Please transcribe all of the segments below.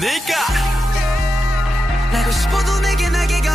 내가 내고 싶어도 내게 나게가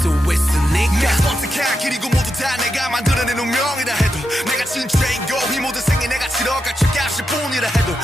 수 있으니까 내가 선택한 길이고 모두 다 내가 만들어낸 운명이라 해도 내가 진죄이고 이 모든 생에 내가 치러갈 죄값일 뿐이라 해도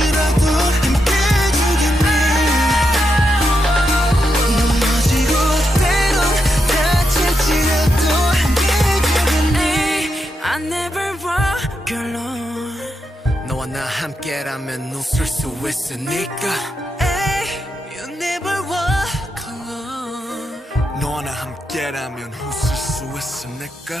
alone 너와 나 함께라면 웃을 수 있으니까. Hey, you never walk alone. 너와 나 함께라면 웃을 수 있으니까.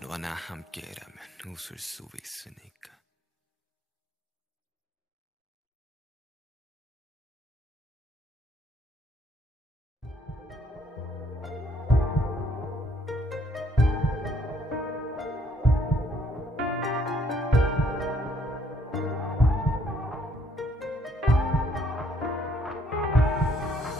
너와 나 함께라면 웃을 수 있으니까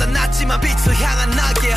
나쁨에서 돋아났지만 빛을 향한 낙이야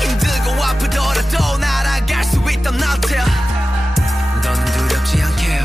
힘들고 아프더라도 날아갈 수 있던 나태야 넌 두렵지 않게요.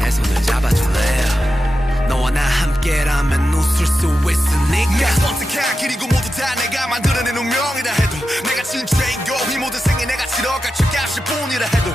내 손을 잡아줄래요 너와 나 함께라면 웃을 수 있으니까. 내가 선택한 길이고 모두 다 내가 만들어낸 운명이라 해도 내가 진죄이고 이 모든 생에 내가 치러갈 죄값일 뿐이라 해도